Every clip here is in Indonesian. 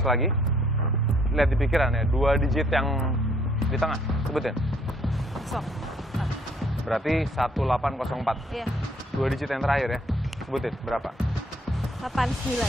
fokus lagi. Lihat di pikiran ya, dua digit yang di tengah, sebutin. Sok. Berarti 1804. Iya. Dua digit yang terakhir ya. Sebutin, berapa? 89.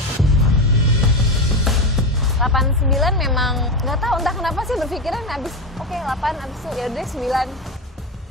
89 memang nggak tahu entah kenapa sih berpikiran habis oke 8 habis itu ya udah 9.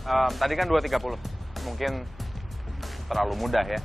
Ehm, tadi kan 230. Mungkin terlalu mudah ya.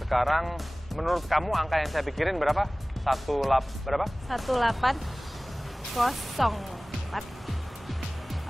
Sekarang menurut kamu angka yang saya pikirin berapa? Satu lap berapa? 18 04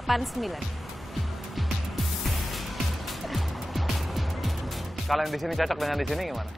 89. Kalau yang di sini cocok dengan di sini gimana?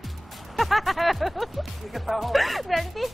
Berarti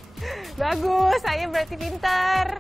bagus, saya berarti pintar.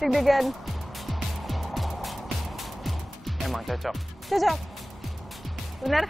Deg-degan. Emang cocok. Cocok. Benar?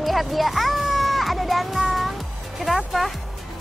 Melihat dia, ah ada danang. Kenapa?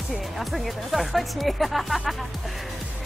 Cie, langsung gitu, sosok cie.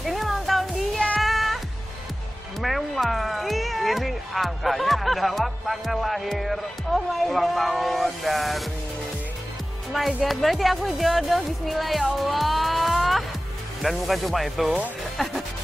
Ini ulang tahun dia. Memang Iya. ini angkanya adalah tanggal lahir Oh my ulang god. tahun dari Oh my god, berarti aku jodoh. Bismillah ya Allah. dan bukan cuma itu.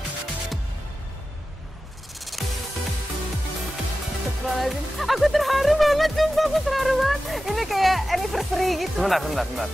Astagfirullahaladzim. Aku terharu banget, sumpah aku terharu banget. Ini kayak anniversary gitu. Sebentar, sebentar, sebentar.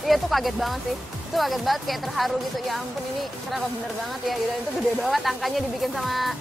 Iya tuh kaget banget sih. Itu kaget banget kayak terharu gitu. Ya ampun ini kenapa bener banget ya. Gitu. Itu gede banget angkanya dibikin sama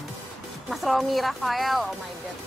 Mas Romi Rafael. Oh my god.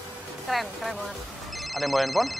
Keren, keren banget. Ada yang bawa handphone?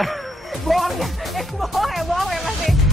bohong ya? Eh, bohong ya, bohong ya pasti.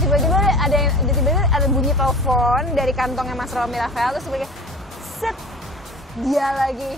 Tiba-tiba ada yang tiba-tiba ada bunyi telepon dari kantongnya Mas Romi Rafael terus sebagai set dia lagi.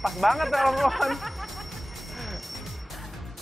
Pas banget telepon.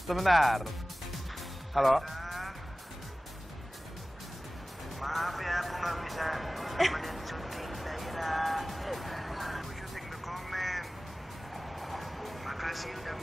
Sebentar. Halo? Maaf ya, aku nggak bisa nemenin syuting daerah. Aku syuting the comment. Makasih udah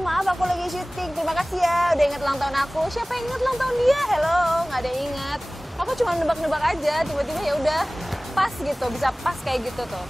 maaf aku lagi syuting, terima kasih ya udah inget ulang tahun aku. Siapa yang inget ulang tahun dia? Hello, nggak ada yang ingat. Aku cuma nebak-nebak aja, tiba-tiba ya udah pas gitu, bisa pas kayak gitu tuh.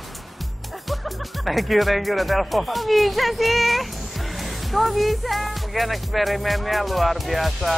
Thank you, thank you udah telepon. Kok bisa sih? Kok bisa? Mungkin eksperimennya luar biasa.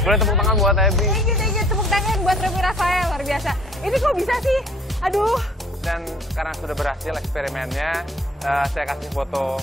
Boleh tepuk tangan buat Ebi. Thank you, thank you. Tepuk tangan buat Romi Rafael, luar biasa. Ini kok bisa sih? Aduh. Dan karena sudah berhasil eksperimennya, eh, saya kasih foto.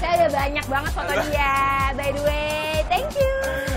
Saya ada banyak banget foto dia. By the way, thank you.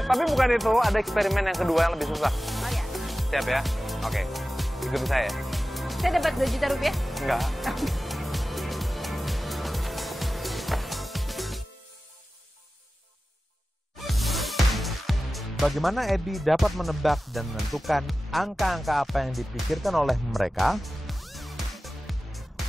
Tapi bukan itu, ada eksperimen yang kedua yang lebih susah. Oh ya, Siap ya? Oke, ikuti saya. saya dapat 2 juta rupiah. Enggak. Bagaimana Ebi dapat menebak dan menentukan angka-angka apa yang dipikirkan oleh mereka?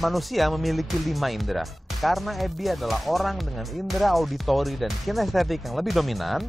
Manusia memiliki lima indera. Karena Ebi adalah orang dengan indera auditori dan kinestetik yang lebih dominan,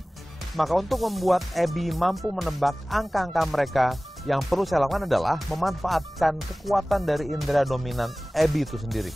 maka untuk membuat Ebi mampu menebak angka-angka mereka, yang perlu saya lakukan adalah memanfaatkan kekuatan dari indera dominan Ebi itu sendiri.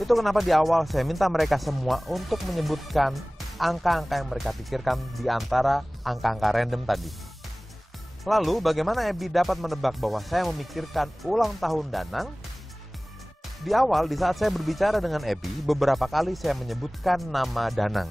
Itu kenapa di awal saya minta mereka semua untuk menyebutkan angka-angka yang mereka pikirkan di antara angka-angka random tadi. Lalu, bagaimana Ebi dapat menebak bahwa saya memikirkan ulang tahun Danang? Di awal, di saat saya berbicara dengan Ebi, beberapa kali saya menyebutkan nama Danang.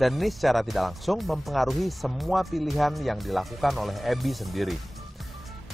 Dan ini secara tidak langsung mempengaruhi semua pilihan yang dilakukan oleh Ebi sendiri.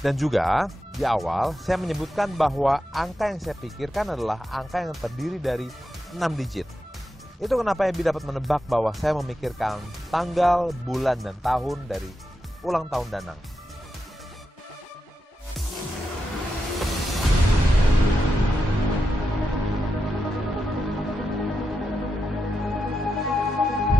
Dan juga, di awal, saya menyebutkan bahwa angka yang saya pikirkan adalah angka yang terdiri dari 6 digit. Itu kenapa Ebi dapat menebak bahwa saya memikirkan tanggal, bulan, dan tahun dari ulang tahun Danang.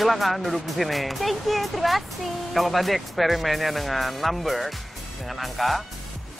Silakan duduk di sini. Thank you, terima kasih. Kalau tadi eksperimennya dengan number, dengan angka,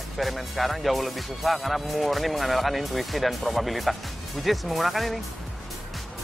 eksperimen sekarang jauh lebih susah karena murni mengandalkan intuisi dan probabilitas. Which is menggunakan ini,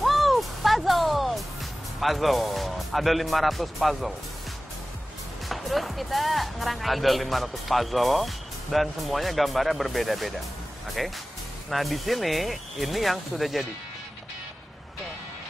Wow, puzzle. puzzle. Ada 500 puzzle. Terus kita ngerangkai Ada ini. 500 puzzle dan semuanya gambarnya berbeda-beda. Oke. Nah, di sini ini yang sudah jadi.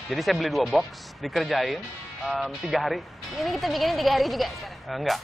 Jadi saya beli dua box, dikerjain em, tiga hari. Ini kita bikinnya tiga hari juga sekarang. Eh, enggak.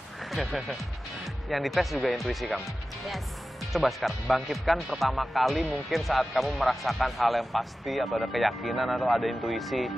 Yang dites juga intuisi kamu. Yes. Coba sekarang, bangkitkan pertama kali mungkin saat kamu merasakan hal yang pasti atau ada keyakinan atau ada intuisi.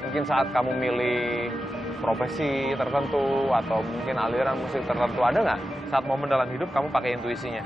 Mungkin saat kamu milih profesi tertentu atau mungkin aliran musik tertentu. Ada nggak saat momen dalam hidup kamu pakai intuisinya?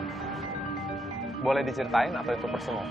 Boleh diceritain atau itu personal?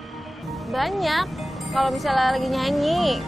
Banyak. Kalau misalnya lagi nyanyi,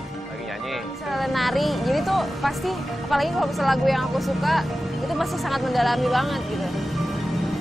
nyanyi. misalnya nari, jadi tuh pasti, apalagi kalau misalnya lagu yang aku suka, itu pasti sangat mendalami banget gitu.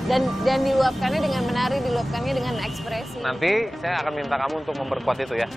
Dan dan diluapkannya dengan menari, diluapkannya dengan ekspresi. Nanti saya akan minta kamu untuk memperkuat itu ya.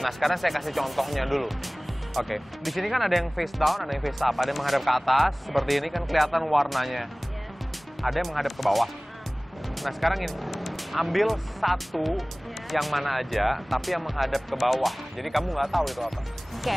Nah sekarang saya kasih contohnya dulu. Oke, di sini kan ada yang face down, ada yang face up, ada yang menghadap ke atas. Seperti ini kan kelihatan warnanya. Ya. Ada yang menghadap ke bawah. Nah sekarang ini, ambil satu yang mana aja, tapi yang menghadap ke bawah. Jadi kamu nggak tahu itu apa. Oke.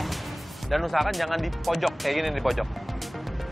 Dan usahakan jangan di pojok, kayak gini di pojok.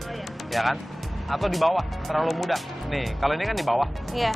Oh iya. Ya kan? Atau di bawah, terlalu mudah. Nih, kalau ini kan di bawah. Iya.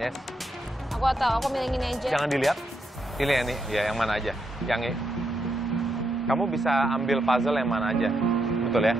Yes. Aku tahu, aku milih ini aja. Jangan dilihat. Pilih yang ini, ya yang mana aja. Yang ini. Kamu bisa ambil puzzle yang mana aja. Betul ya?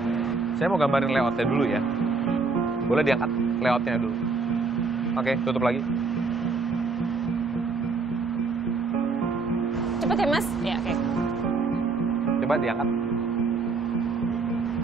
Saya mau gambarin layoutnya dulu ya. Boleh diangkat layoutnya dulu. Oke, tutup lagi. Cepet ya mas? Ya oke. Coba diangkat.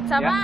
Sama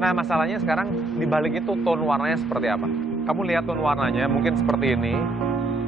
Nah, masalahnya sekarang di balik itu tone warnanya seperti apa? Kamu lihat tone warnanya mungkin seperti ini,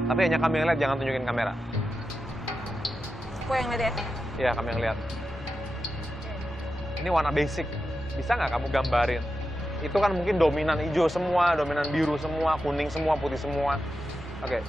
tapi hanya kami yang lihat, jangan tunjukin kamera. aku yang lihat ya. Ya, kami yang lihat. Ini warna basic. Bisa nggak kamu gambarin? Itu kan mungkin dominan hijau semua, dominan biru semua, kuning semua, putih semua. Oke.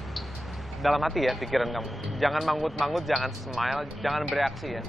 Dalam hati ya pikiran kamu. Jangan manggut-manggut, jangan smile, jangan bereaksi ya.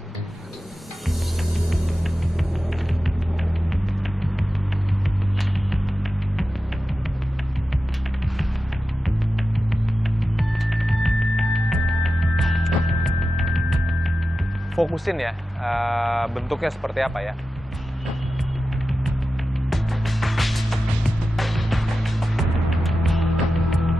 Fokusin ya, eh, bentuknya seperti apa ya.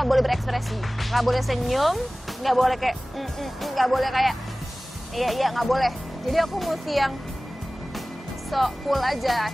Nggak boleh berekspresi, nggak boleh senyum, nggak boleh kayak, "Mm, mm, mm," nggak boleh kayak, iya iya nggak boleh. Jadi aku mesti yang so full aja.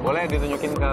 Boleh ditunjukin ke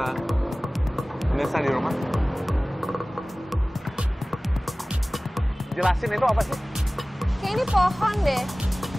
pemirsa di rumah? Jelasin itu apa sih? Kayak ini pohon deh,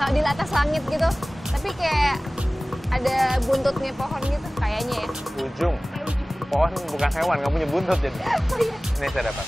kalau di atas langit gitu. Tapi kayak ada buntutnya pohon gitu, kayaknya ya. Ujung. Pohon bukan hewan, kamu punya buntut jadi. Oh iya. Ini saya dapat.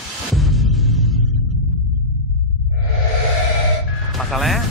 Masalahnya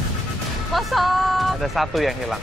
Kosong. ada satu yang hilang.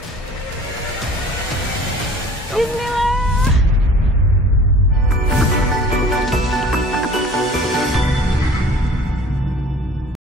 Bismillah.